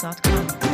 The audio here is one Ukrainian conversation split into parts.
SoundCloud.com.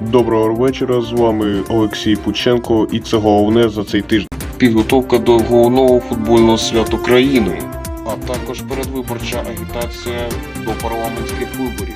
Доброго вечора, з вами Олексій Пученко, і це головне за цей тиждень. Підготовка до головного футбольного святу країни, а також передвиборча агітація до парламентських виборів.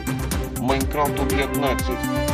Майнкрафт у 15.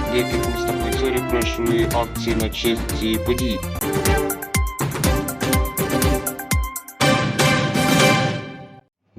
В деяких містах пройшли акції на честь цієї події.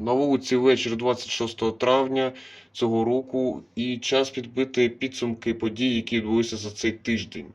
На вулиці вечір 26 травня цього року і час підбити підсумки подій, які відбулися за цей тиждень.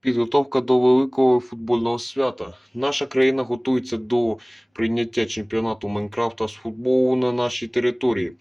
Підготовка до великого футбольного свята. Наша країна готується до прийняття чемпіонату Майнкрафта з футболу на нашій території.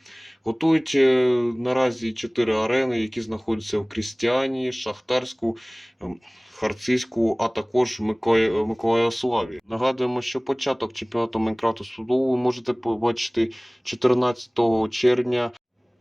Готують е, наразі чотири арени, які знаходяться в Крістіані, Шахтарську, ем, Харцизьку, а також Микола- Миколаївславі. Нагадуємо, що початок чемпіонату Майнкрафту футболу ви можете побачити 14 червня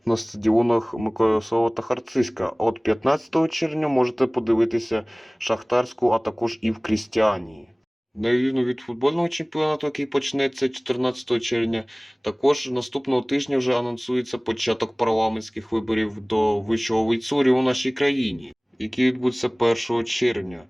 на стадіонах Миколаївслава та Харциська. А от 15 червня можете подивитися Шахтарську, а також і в Крістіані. На відміну від футбольного чемпіонату, який почнеться 14 червня, також наступного тижня вже анонсується початок парламентських виборів до вищого війцурі у нашій країні, які відбудуться 1 червня.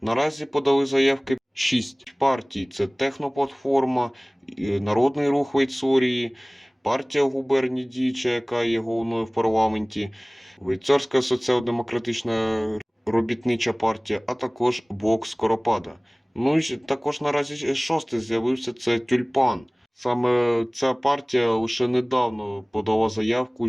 Наразі подали заявки 6 партій: це Техноплатформа, Народний рух Вейцорії, партія губернії діюча, яка є головною в парламенті, Вейцорська соціал-демократична робітнича партія, а також блок Скоропада. Ну і також наразі шостий з'явився це Тюльпан. Саме ця партія лише недавно подала заявку,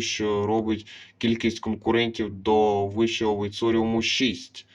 що робить кількість конкурентів до вищого вейцоріуму 6.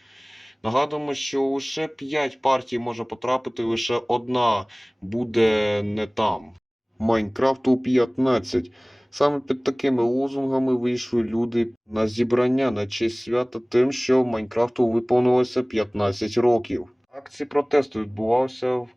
Нагадуємо, що лише 5 партій може потрапити, лише одна буде не там. Майнкрафту 15. Саме під такими лозунгами вийшли люди на зібрання на честь свята тим, що Майнкрафту виповнилося 15 років. Акції протесту відбувалися в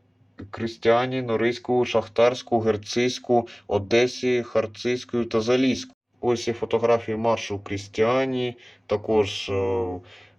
Крістіані, Норильську, Шахтарську, Герцизьку, Одесі, Харцизьку та Залізьку. Ось і фотографії маршу Крістіані, також е,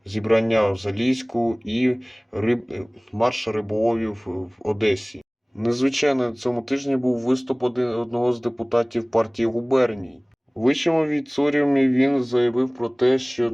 зібрання в Залізьку і риб... марш риболовів в Одесі. Незвичайно цьому тижні був виступ одного з депутатів партії губерній. Вищому відсоріумі він заявив про те, що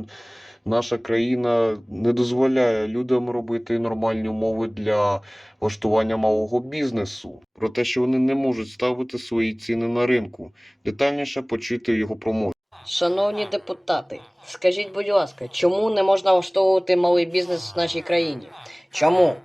наша країна не дозволяє людям робити нормальні умови для влаштування малого бізнесу, про те, що вони не можуть ставити свої ціни на ринку. Детальніше почути його промову. Шановні депутати, скажіть, будь ласка, чому не можна влаштовувати малий бізнес в нашій країні? Чому?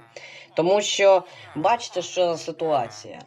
Тому що бачите, що за ситуація.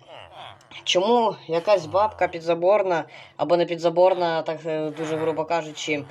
Чому якась бабка підзаборна або не підзаборна, так е, дуже грубо кажучи,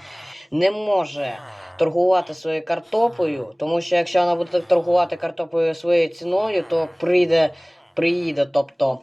не може торгувати своєю картоплею, тому що якщо вона буде торгувати картоплею своєю ціною, то прийде, приїде, тобто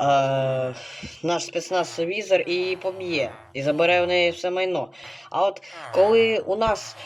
е, наш спецназ візор і поб'є, і забере в неї все майно. А от коли у нас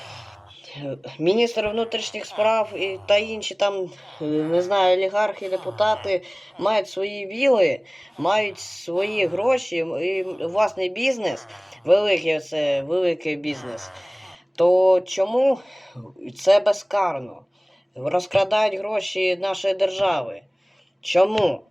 міністр внутрішніх справ і та інші там, не знаю, олігархи, депутати мають свої віли, мають свої гроші і власний бізнес, великий це великий бізнес, то чому це безкарно? Розкрадають гроші нашої держави. Чому?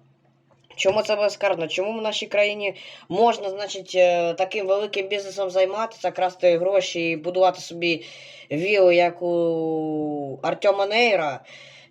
Чому це безкарно? Чому в нашій країні можна, значить, е, таким великим бізнесом займатися, красти гроші і будувати собі вілу, як у Артема Нейра,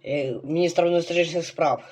е, міністра внутрішніх справ?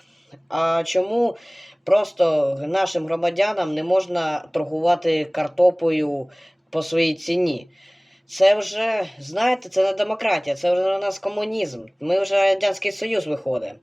А чому просто нашим громадянам не можна торгувати картопою по своїй ціні? Це вже, знаєте, це не демократія, це вже у нас комунізм. Ми вже Радянський Союз виходимо.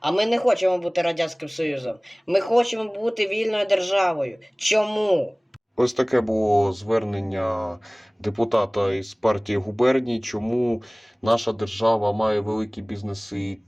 А ми не хочемо бути Радянським Союзом. Ми хочемо бути вільною державою. Чому? Ось таке було звернення депутата із партії губерній, чому наша держава має великі бізнеси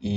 і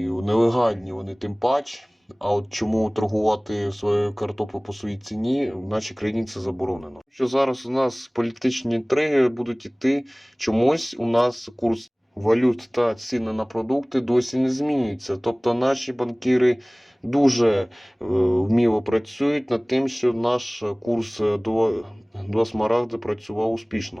нелегальні вони тим пач. А от чому торгувати своєю картоплею по своїй ціні в нашій країні це заборонено. Що зараз у нас політичні інтриги будуть іти чомусь у нас курс валют та ціни на продукти досі не змінюються. Тобто наші банкіри дуже е, вміло працюють над тим, щоб наш курс до, до смарагди працював успішно.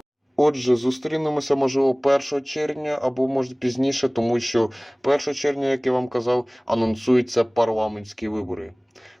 Отже, зустрінемося, можливо, 1 червня або може пізніше, тому що 1 червня, як я вам казав, анонсуються парламентські вибори.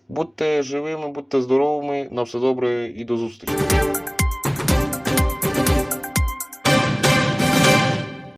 Будьте живими, будьте здоровими, на все добре і до зустрічі.